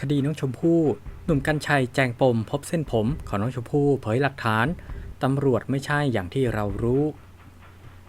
คดีน้องชมพู่ หนุ่มกัญชัยแจงปม พบเส้นผมของน้องชมพู่เผยหลักฐาน ตำรวจไม่ใช่อย่างที่เรารู้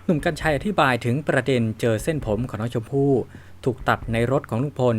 หนุ่มกัญชัยอธิบายถึงประเด็นเจอเส้นผมของน้องชมพู่ ถูกตัดในรถของลุงพล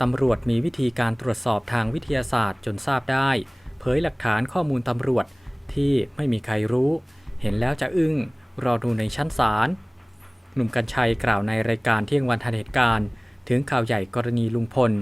ตำรวจมีวิธีการตรวจสอบทางวิทยาศาสตร์จนทราบได้ เผยหลักฐานข้อมูลตำรวจที่ไม่มีใครรู้ เห็นแล้วจะอึ้งรอดูในชั้นศาลหนุ่มกัญชัยกล่าวในรายการเที่ยงวันทันเหตุการณ์ ถึงข่าวใหญ่กรณีลุงพล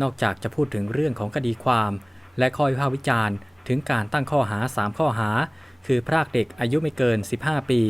นอกจากจะพูดถึงเรื่องของคดีความ และข้อวิพากษ์วิจารณ์ ถึงการตั้งข้อหา 3 ข้อหา คือพรากเด็กอายุไม่เกิน 15 ปี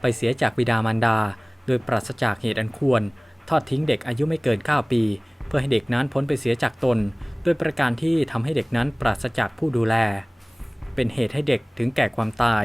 ไปเสียจากบิดามารดา โดยปราศจากเหตุอันควร ทอดทิ้งเด็กอายุไม่เกิน 9 ปี เพื่อให้เด็กนั้นพ้นไปเสียจากตน ด้วยประการที่ทำให้เด็กนั้นปราศจากผู้ดูแล เป็นเหตุให้เด็กถึงแก่ความตาย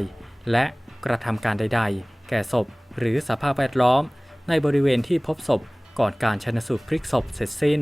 และกระทำการใด ๆ แก่ศพ หรือสภาพแวดล้อม ในบริเวณที่พบศพก่อนการชนสูตรพลิกศพเสร็จสิ้น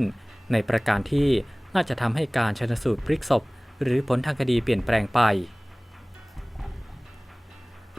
ในประการที่น่าจะทำให้การชนสูตรพลิกศพ หรือผลทางคดีเปลี่ยนแปลงไป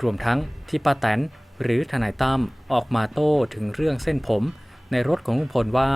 รวมทั้งที่ป้าแตนหรือทนายตั้มออกมาโต้ถึงเรื่องเส้นผม ในรถของลุงพลว่า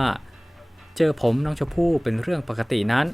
เจอผมน้องชมพู่เป็นเรื่องปกตินั้น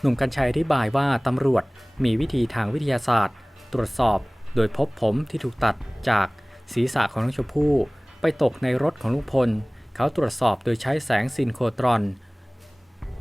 หนุ่มกัญชัยอธิบายว่าตำรวจมีวิธีทางวิทยาศาสตร์ ตรวจสอบโดยพบผมที่ถูกตัดจากศีรษะของน้องชมพู่ไปตกในรถของลุงพล เขาตรวจสอบโดยใช้แสงซินโครตรอน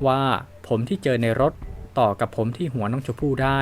ว่าผมที่เจอในรถต่อกับผมที่หัวน้องชมพู่ได้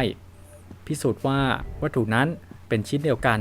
พิสูจน์ว่าวัตถุนั้นเป็นชิ้นเดียวกัน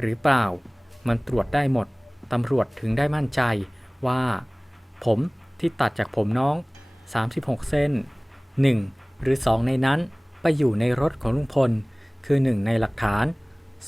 หรือเปล่า มันตรวจได้หมดตำรวจถึงได้มั่นใจว่า ผมที่ตัดจากผมน้อง 36 เส้น 1 หรือ 2 ในนั้นไปอยู่ในรถของลุงพล คือ 1 ในหลักฐาน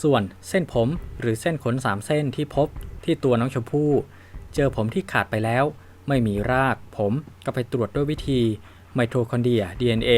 ส่วนเส้นผมหรือเส้นขน 3 เส้นที่พบที่ตัวน้องชมพู่ เจอผมที่ขาดไปแล้ว ไม่มีราก ผมก็ไปตรวจด้วยวิธีไมโทคอนเดรีย DNA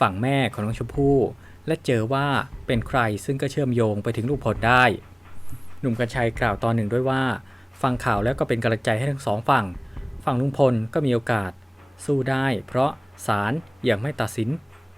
ฝั่งแม่ของน้องชมพู่ และเจอว่าเป็นใครซึ่งก็เชื่อมโยงไปถึงลูกพลได้ หนุ่มกัญชัยกล่าวตอนหนึ่งด้วยว่า ฟังข่าวแล้วก็เป็นกำลังใจให้ทั้งสองฝั่ง ฝั่งลุงพลก็มีโอกาส สู้ได้ เพราะศาลยังไม่ตัดสิน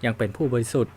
ยังเป็นผู้บริสุทธิ์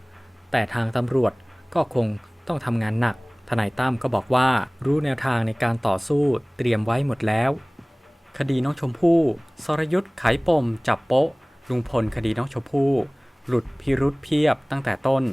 แต่ทางตำรวจก็คงต้องทำงานหนัก ทนายตั้มก็บอกว่ารู้แนวทางในการต่อสู้เตรียมไว้หมดแล้ว คดีน้องชมพู่สรยุทธ์ไขปม จับโป๊ะลุงพลคดีน้องชมพู่ หลุดพิรุษเพียบตั้งแต่ต้น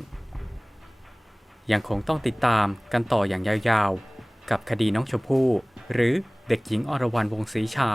ยังคงต้องติดตามกันต่ออย่างยาวๆ กับคดีน้องชมพู่ หรือเด็กหญิงอรวรรณวงศรีชา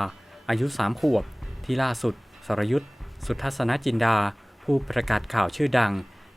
อายุ3ขวบ ที่ล่าสุด สรยุทธ์สุทัศนจินดา ผู้ประกาศข่าวชื่อดัง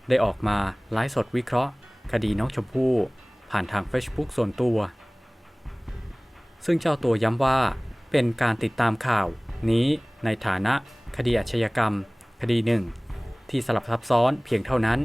ได้ออกมาไลฟ์สดวิเคราะห์ คดีน้องชมพู่ ผ่านทาง Facebook ส่วนตัว ซึ่งเจ้าตัวย้ำว่าเป็นการติดตามข่าวนี้ในฐานะคดีอาชญากรรม คดีหนึ่ง ที่สลับซับซ้อนเพียงเท่านั้น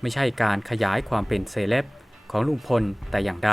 ไม่ใช่การขยายความเป็นเซเลบของลุงพลแต่อย่างใด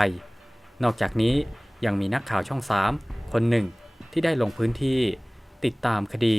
นอกจากนี้ยังมีนักข่าวช่อง 3 คนหนึ่งที่ได้ลงพื้นที่ติดตามคดี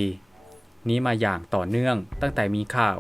นี้มาอย่างต่อเนื่องตั้งแต่มีข่าว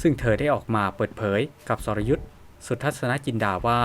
ซึ่งเธอได้ออกมาเปิดเผยกับสรยุทธ์สุทัศนจินดาว่า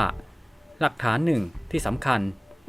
หลักฐานหนึ่งที่สำคัญ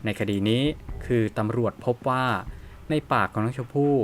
ในคดีนี้คือตำรวจพบว่า ในปากของน้องชมพู่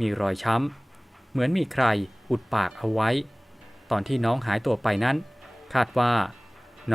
มีรอยช้ำ เหมือนมีใครอุดปากเอาไว้ ตอนที่น้องหายตัวไปนั้น คาดว่า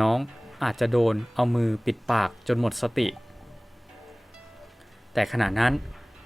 น้องอาจจะโดนเอามือปิดปากจนหมดสติ แต่ขณะนั้น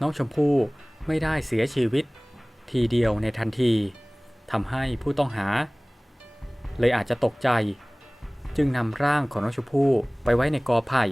น้องชมพู่ไม่ได้เสียชีวิต ทีเดียวในทันทีทำให้ผู้ต้องหา เลยอาจจะตกใจ จึงนำร่างของน้องชมพู่ไปไว้ในกอไผ่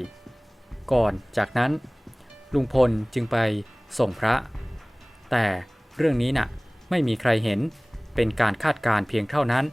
ก่อนจากนั้นลุงพลจึงไปส่งพระ แต่เรื่องนี้น่ะไม่มีใครเห็นเป็นการคาดการณ์เพียงเท่านั้น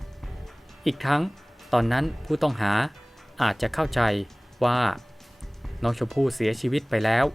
อีกทั้งตอนนั้นผู้ต้องหาอาจจะเข้าใจว่าน้องชมพู่เสียชีวิตไปแล้ว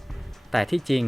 แต่ที่จริง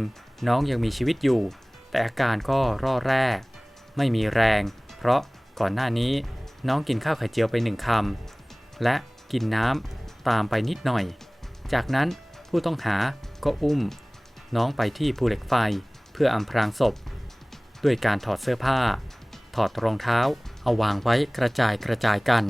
น้องยังมีชีวิตอยู่ แต่อาการก็ร่อแร่ ไม่มีแรง เพราะก่อนหน้านี้น้องกินข้าวไข่เจียวไปหนึ่งคำและ กินน้ำตามไปนิดหน่อย จากนั้นผู้ต้องหาก็อุ้ม น้องไปที่ภูเหล็กไฟเพื่ออำพรางศพ ด้วยการถอดเสื้อผ้า ถอดรองเท้า เอาวางไว้กระจายกระจายกัน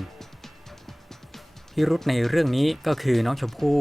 พิรุษในเรื่องนี้ก็คือน้องชมพู่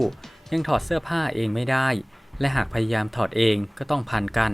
ยังถอดเสื้อผ้าเองไม่ได้ และหากพยายามถอดเองก็ต้องพันกัน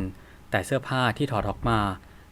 แต่เสื้อผ้าที่ถอดออกมา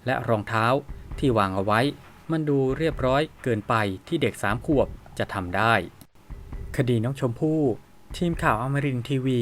และรองเท้าที่วางเอาไว้ มันดูเรียบร้อยเกินไปที่เด็กสามขวบจะทำได้ คดีน้องชมพู่ ทีมข่าวอมรินทร์ทีวี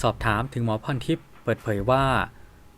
สอบถามถึงหมอพรทิพย์เปิดเผยว่า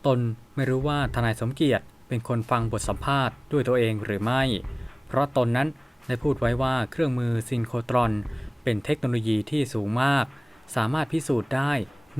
ตนไม่รู้ว่าทนายสมเกียรติเป็นคนฟังบทสัมภาษณ์ด้วยตัวเองหรือไม่ เพราะตนนั้นได้พูดไว้ว่าเครื่องมือซินโครตรอน เป็นเทคโนโลยีที่สูงมาก สามารถพิสูจน์ได้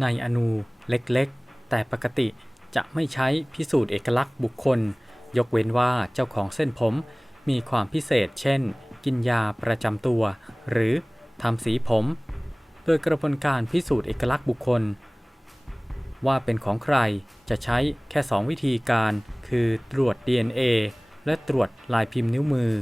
ในอนูเล็กๆ แต่ปกติจะไม่ใช้พิสูจน์เอกลักษณ์บุคคล ยกเว้นว่าเจ้าของเส้นผมมีความพิเศษ เช่น กินยาประจำตัว หรือ ทำสีผม โดยกระบวนการพิสูจน์เอกลักษณ์บุคคล ว่าเป็นของใครจะใช้แค่ 2 วิธีการคือตรวจ DNA และตรวจลายพิมพ์นิ้วมือ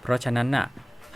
เพราะฉะนั้นน่ะ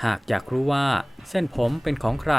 หากอยากรู้ว่าเส้นผมเป็นของใคร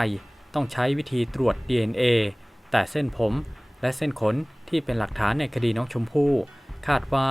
ต้องใช้วิธีตรวจ DNA แต่เส้นผมและเส้นขนที่เป็นหลักฐานในคดีน้องชมพู่ คาดว่า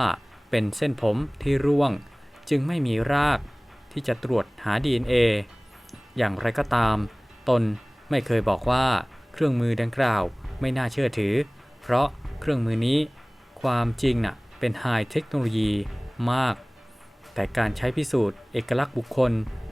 เป็นเส้นผมที่ร่วง จึงไม่มีรากที่จะตรวจหา DNA อย่างไรก็ตาม ตนไม่เคยบอกว่าเครื่องมือดังกล่าวไม่น่าเชื่อถือ เพราะเครื่องมือนี้ ความจริงน่ะเป็นไฮเทคโนโลยีมาก แต่การใช้พิสูจน์เอกลักษณ์บุคคล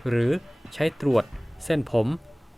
หรือใช้ตรวจเส้นผม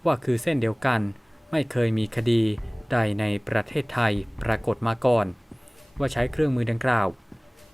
ว่าคือเส้นเดียวกัน ไม่เคยมีคดีใดในประเทศไทยปรากฏมาก่อน ว่าใช้เครื่องมือดังกล่าว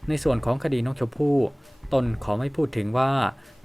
ในส่วนของคดีน้องชมพู่ตนขอไม่พูดถึงว่า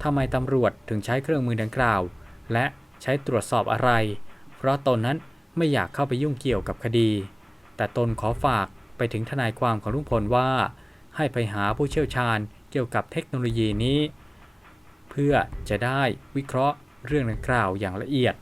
ทำไมตำรวจถึงใช้เครื่องมือดังกล่าว และใช้ตรวจสอบอะไร เพราะตนนั้นไม่อยากเข้าไปยุ่งเกี่ยวกับคดี แต่ตนขอฝากไปถึงทนายความของลุงพลว่า ให้ไปหาผู้เชี่ยวชาญเกี่ยวกับเทคโนโลยีนี้ เพื่อจะได้วิเคราะห์เรื่องดังกล่าวอย่างละเอียด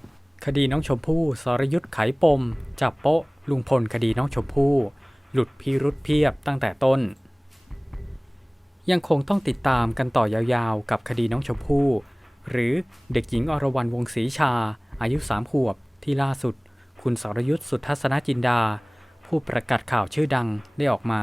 คดีน้องชมพู่สรยุทธ์ไขปม จับโป๊ะลุงพลคดีน้องชมพู่ หลุดพิรุษเพียบตั้งแต่ต้น ยังคงต้องติดตามกันต่อยาวๆ กับคดีน้องชมพู่ หรือเด็กหญิงอรวรรณวงศรีชา อายุ 3 ขวบ ที่ล่าสุด คุณสรยุทธ์สุทัศนจินดา ผู้ประกาศข่าวชื่อดังได้ออกมา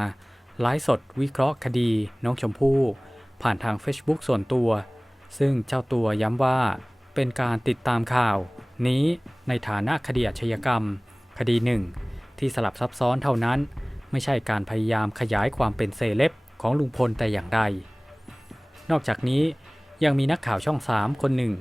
ไลฟ์สดวิเคราะห์คดี น้องชมพู่ ผ่านทาง Facebook ส่วนตัว ซึ่งเจ้าตัวย้ำว่า เป็นการติดตามข่าว นี้ในฐานะคดีอาชญากรรม คดีหนึ่งที่สลับซับซ้อนเท่านั้น ไม่ใช่การพยายามขยายความเป็นเซเลบของลุงพลแต่อย่างใดนอกจากนี้ ยังมีนักข่าวช่อง 3 คนหนึ่ง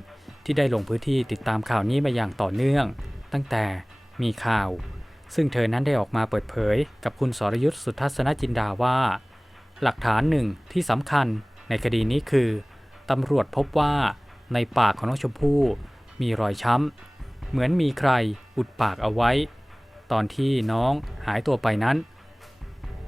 ที่ได้ลงพื้นที่ติดตามข่าวนี้มาอย่างต่อเนื่อง ตั้งแต่มีข่าว ซึ่งเธอนั้นได้ออกมาเปิดเผย กับคุณสรยุทธ์สุทัศนจินดาว่า หลักฐานหนึ่งที่สำคัญในคดีนี้คือตำรวจพบว่าในปากของน้องชมพู่มีรอยช้ำ เหมือนมีใครอุดปากเอาไว้ ตอนที่น้องหายตัวไปนั้น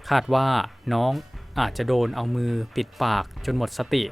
คาดว่าน้องอาจจะโดนเอามือปิดปากจนหมดสติ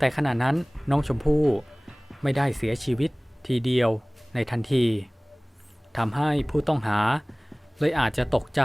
แต่ขณะนั้นน้องชมพู่ไม่ได้เสียชีวิตทีเดียวในทันทีทำให้ผู้ต้องหา เลยอาจจะตกใจ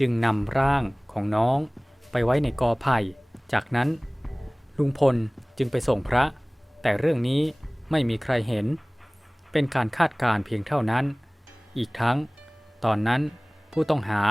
จึงนำร่างของน้องไปไว้ในกอไผ่ จากนั้น ลุงพลจึงไปส่งพระ แต่เรื่องนี้ไม่มีใครเห็น เป็นการคาดการเพียงเท่านั้น อีกทั้ง ตอนนั้นผู้ต้องหา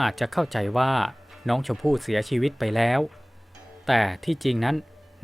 อาจจะเข้าใจว่าน้องชมพู่เสียชีวิตไปแล้ว แต่ที่จริงนั้น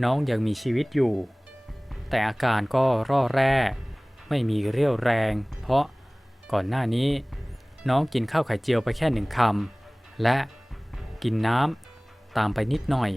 น้องยังมีชีวิตอยู่ แต่อาการก็ร่อแร่ ไม่มีเรี่ยวแรง เพราะก่อนหน้านี้ น้องกินข้าวไข่เจียวไปแค่หนึ่งคำและกินน้ำตามไปนิดหน่อย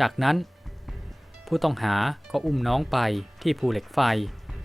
จากนั้น ผู้ต้องหาก็อุ้มน้องไปที่ภูเหล็กไฟ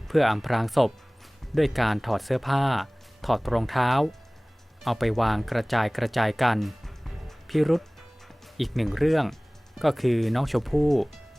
เพื่ออำพรางศพ ด้วยการถอดเสื้อผ้า ถอดรองเท้า เอาไปวางกระจายกระจายกัน พิรุษอีกหนึ่งเรื่องก็คือน้องชมพู่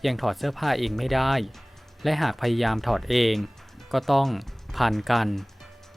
ยังถอดเสื้อผ้าเองไม่ได้ และหากพยายามถอดเอง ก็ต้องพันกัน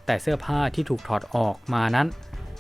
แต่เสื้อผ้าที่ถูกถอดออกมานั้น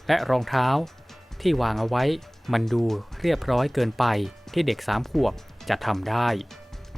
และรองเท้าที่วางเอาไว้มันดูเรียบร้อยเกินไปที่เด็กสามขวบจะทำได้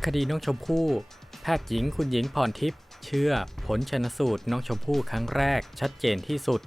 คดีน้องชมพู่ แพทย์หญิงคุณหญิงพรทิพย์เชื่อผลชนสูตรน้องชมพู่ครั้งแรกชัดเจนที่สุด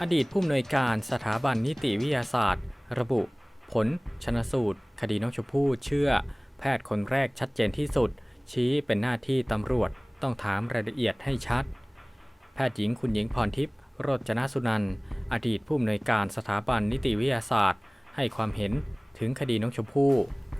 อดีตผู้อำนวยการสถาบันนิติวิทยาศาสตร์ ระบุ ผลชนสูตร คดีน้องชมพู่เชื่อ แพทย์คนแรกชัดเจนที่สุด ชี้เป็นหน้าที่ตำรวจต้องถามรายละเอียดให้ชัด แพทย์หญิงคุณหญิงพรทิพย์โรจนสุนันท์อดีตผู้อำนวยการสถาบันนิติวิทยาศาสตร์ ให้ความเห็นถึงคดีน้องชมพู่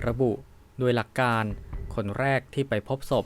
ระบุ โดยหลักการ คนแรกที่ไปพบศพ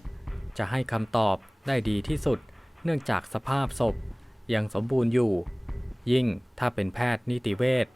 จะให้คำตอบได้ดีที่สุด เนื่องจากสภาพศพ ยังสมบูรณ์อยู่ ยิ่งถ้าเป็นแพทย์นิติเวช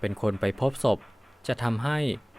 เป็นคนไปพบศพ จะทำให้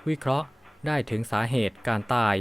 วิเคราะห์ได้ถึงสาเหตุการตาย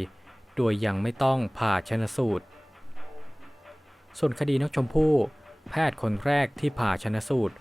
โดยยังไม่ต้องผ่าชนสูตร ส่วนคดีน้องชมพู่ แพทย์คนแรกที่ผ่าชนสูตร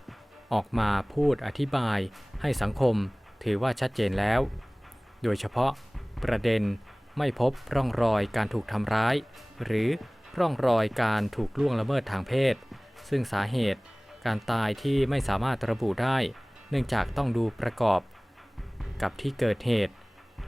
ออกมาพูดอธิบายให้สังคมถือว่าชัดเจนแล้ว โดยเฉพาะประเด็นไม่พบร่องรอยการถูกทำร้าย หรือร่องรอยการถูกล่วงละเมิดทางเพศ ซึ่งสาเหตุการตายที่ไม่สามารถระบุได้ เนื่องจากต้องดูประกอบ กับที่เกิดเหตุ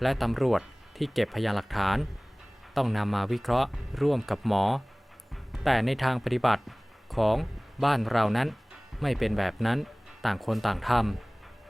และตำรวจที่เก็บพยานหลักฐาน ต้องนำมาวิเคราะห์ร่วมกับหมอ แต่ในทางปฏิบัติของบ้านเรานั้นไม่เป็นแบบนั้นต่างคนต่างท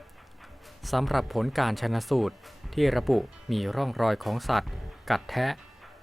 ำสำหรับผลการชนะสูตรที่ระบุมีร่องรอยของสัตว์ กัดแทะ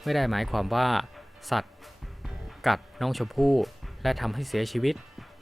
ไม่ได้หมายความว่า สัตว์ กัดน้องชมพู่และทำให้เสียชีวิต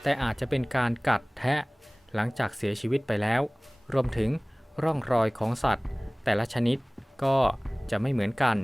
แต่อาจจะเป็นการกัดแทะหลังจากเสียชีวิตไปแล้ว รวมถึง ร่องรอยของสัตว์ แต่ละชนิดก็จะไม่เหมือนกัน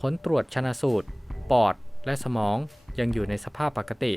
ผลตรวจชนะสูตร ปอดและสมองยังอยู่ในสภาพปกติ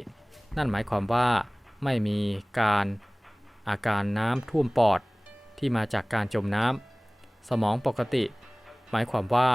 นั่นหมายความว่าไม่มีการอาการน้ำท่วมปอดที่มาจากการจมน้ำสมองปกติ หมายความว่า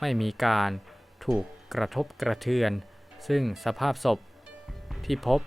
ไม่มีการถูกกระทบกระเทือน ซึ่งสภาพศพที่พบ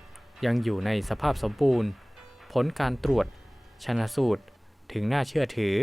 ยังอยู่ในสภาพสมบูรณ์ ผลการตรวจชนะสูตร ถึงน่าเชื่อถือ